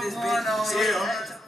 this bitch.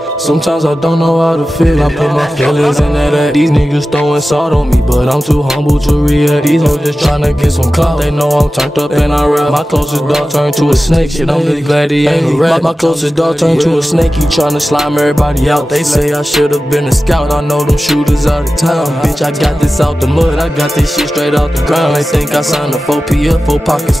Sometimes I don't know how to feel. I put my feelings in that act. These niggas throwing salt on me, but I'm too humble to react. These hoes just tryna get some clout. They know I'm turned up and I rap. My closest dog turned to a snake. Shit, I'm just glad he ain't a rat. My closest dog turned to a snake. He tryna slime everybody out. They say I should've been a scout. I know them shooters out of town. Bitch, I got this out the mud. I got this shit straight out the ground. They think I signed a 4PF, four pockets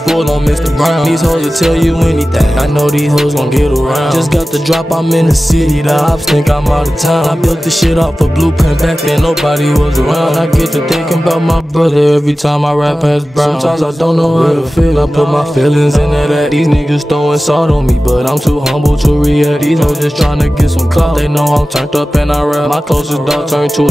full on Mr. Brown. These hoes will tell you anything. I know these hoes gon' get around. Just got the drop, I'm in the city. The think I'm out of town. I built this shit off a blueprint back then, nobody was around. I get to thinking about my brother every time I rap past Brown. Sometimes I don't know how to feel. I put my feelings in that act. These niggas throwing salt on me, but I'm too humble to react. These hoes just tryna get some clout. They know I'm turned up and I rap. My closest dog turned to a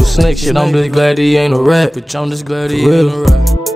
snake. Shit, I'm just glad he ain't a rat. Bitch, I'm just glad he ain't a rat.